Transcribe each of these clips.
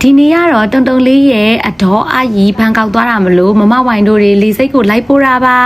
ဒီနေ့ကတော့တုံတုံလေးရဲ့အတော်အကြီးဘန်ကောက်သွားတာမလို့မမဝိုင်တို့တွေလေစိတ်ကိုလိုက်ပို့တာပါ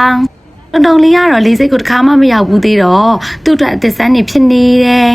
တုံတုံလေးကတော့လေစိတ်ကိုတစ်ခါမှမရောက်ဘူးသေးတော့သူ့အတွက်အသက်ဆန်းနေဖြစ်နေတယ်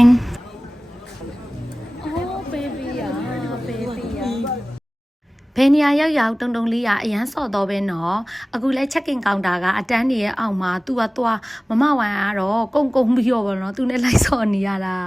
ဘယ်နေရာရောက်ရောက်တုံတုံလေးကအရန်စော့တော့ပဲနော်အခုလဲချက်ကင်ကောင်တာကအတန်းနေရဲ့အောက်မှာသူကသွားမမဝိုင်ကတော့ကုန်းကုန်းပြီးတော့ဗောနော်သူနဲ့လိုက်စော့နေရတာ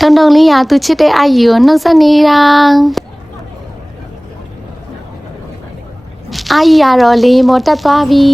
တုံတုံလေးရာသူချစ်တဲ့အကြီးကိုနှုတ်ဆက်နေတာအာကြီးရတော့လေမော်တက်သွားပြီ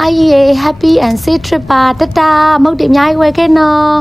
အာကြီးရဲ့ happy and safe trip ပါတတမုတ်တအများကြီးဝယ်ခဲ့နော်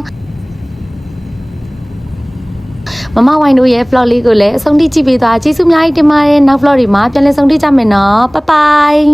မမဝိုင်းတို့ရဲ့ vlog လေးကိုလည်းအဆုံးထိကြည့်ပေးသွားကျေးဇူးအများကြီးတင်ပါတယ်နောက် vlog တွေမှာပြန်လည်ဆုံတွေ့ကြမယ်နော်ဘိုင်ဘိုင်